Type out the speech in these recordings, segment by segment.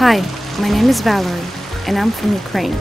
Hi, my name is Valerie, and I'm from Ukraine.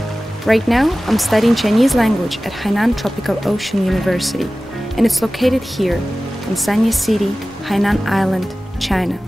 Right now, I'm studying Chinese language at Hainan Tropical Ocean University, and it's located here in Sanya City, Hainan Island, China.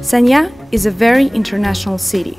Sanya is a very international city.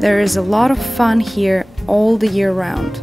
There is a lot of fun here all the year round.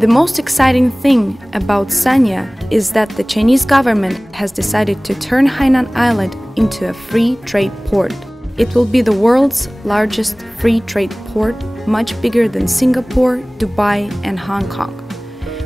The most exciting thing about Sanya is that the Chinese government has decided to turn Hainan Island into a free trade port. It will be the world's largest free trade port, much bigger than Singapore, Dubai, and Hong Kong.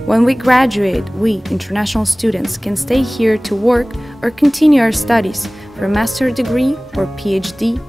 When we graduate, we, international students, can stay here to work or continue our studies for a master degree or PhD.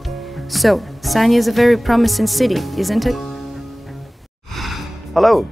So, Sanya is a very promising city, isn't it? Hello,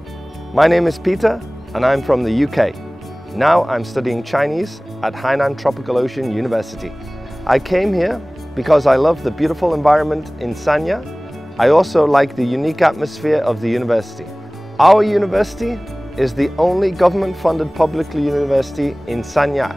my name is Peter and I'm from the UK. Now I'm studying Chinese at Hainan Tropical Ocean University. I came here because I love the beautiful environment in Sanya. I also like the unique atmosphere of the university. Our university is the only government-funded public university in Sanya.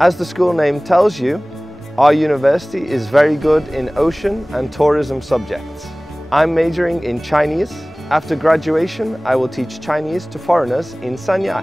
As the school name tells you, our university is very good in ocean and tourism subjects. I'm majoring in Chinese. After graduation, I will teach Chinese to foreigners in Sanya.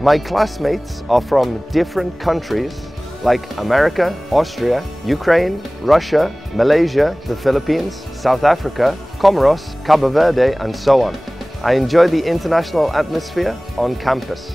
My classmates are from different countries like America, Austria, Ukraine, Russia, Malaysia, the Philippines, South Africa, Comoros, Cabo Verde and so on. I enjoy the international atmosphere on campus.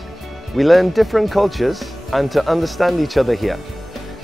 We learn different cultures and to understand each other here.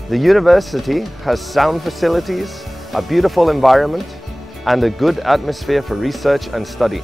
The university has sound facilities, a beautiful environment and a good atmosphere for research and study.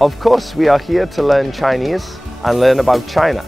Of course, we are here to learn Chinese and learn about China.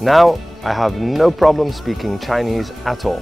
Now, I have no problem speaking Chinese at all.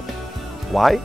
Why?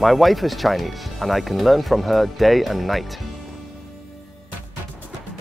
My wife is Chinese and I can learn from her day and night.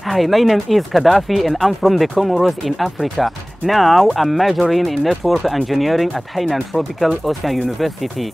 Hi, my name is Gaddafi and I'm from the Comoros in Africa. Now I'm majoring in network engineering at Hainan Tropical Ocean University.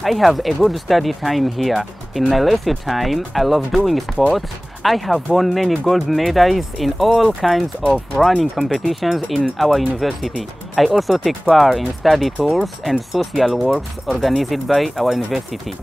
I have a good study time here. In my leisure time, I love doing sports I have won many gold medals in all kinds of running competitions in our university. I also take part in study tours and social works organized by our university.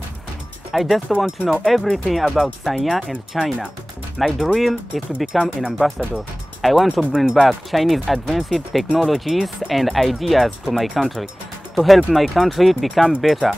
I just want to know everything about Sanya and China. My dream is to become an ambassador. I want to bring back Chinese advanced technologies and ideas to my country to help my country become better.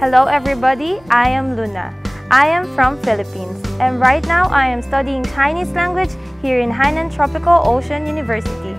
Hello everybody, I am Luna. I am from Philippines and right now I am studying Chinese language here in Hainan Tropical Ocean University.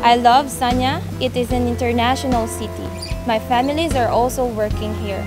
I love Sanya. It is an international city. My families are also working here.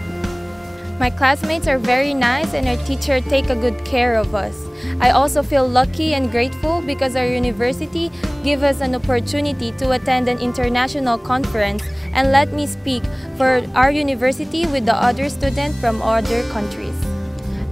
My classmates are very nice and our teacher take a good care of us. I also feel lucky and grateful because our university give us an opportunity to attend an international conference and let me speak for our university with the other students from other countries.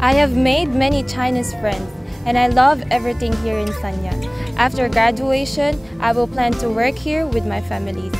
I have made many Chinese friends and I love everything here in Sanya. After graduation, I will plan to work here with my families.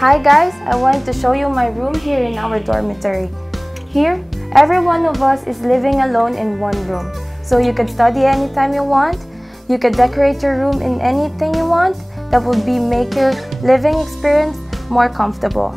Hi guys, I wanted to show you my room here in our dormitory. Here, every one of us is living alone in one room. So you can study anytime you want, you can decorate your room in anything you want that would be make your living experience more comfortable.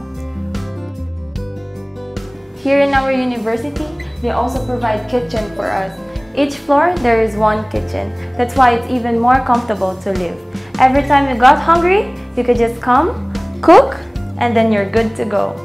Here in our university, they also provide kitchen for us. Each floor, there is one kitchen. That's why it's even more comfortable to live. Every time you got hungry, you could just come, cook, and then you're good to go.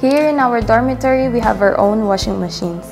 Here in our dormitory, we have our own washing machines.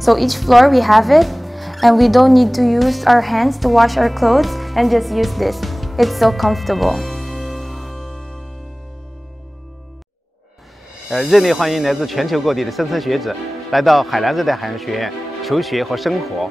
So each floor we have it, and we don't need to use our hands to wash our clothes and just use this. It's so comfortable. 呃，热烈欢迎来自全球各地的莘莘学子来到海南热带海洋学院 求学和生活。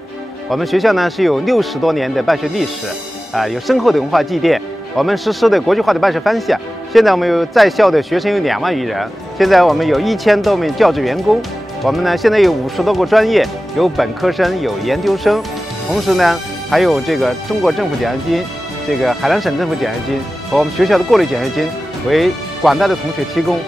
我们学校呢是有六十多年的办学历史，啊，有深厚的文化积淀。我们实施的国际化的办学方向。现在我们有在校的学生有两万余人，现在我们有一千多名教职员工。我们呢现在有五十多个专业，有本科生，有研究生，同时呢还有这个中国政府奖学金、这个海南省政府奖学金和我们学校的各类奖学金，为广大的同学提供。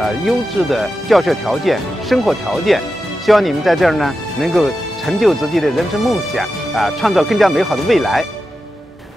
呃优质的教学条件、生活条件，希望你们在这儿呢能够成就自己的人生梦想啊，创造更加美好的未来。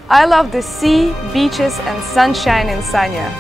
I love the sea, beaches and sunshine in Sanya.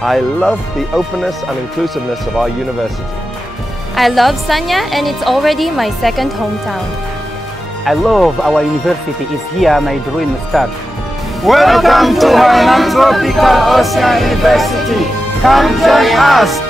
I love the openness and inclusiveness of our university. I love Sanya and it's already my second hometown. I love our university. It's here my dream starts. Welcome to Hainan Tropical Ocean University. Come join us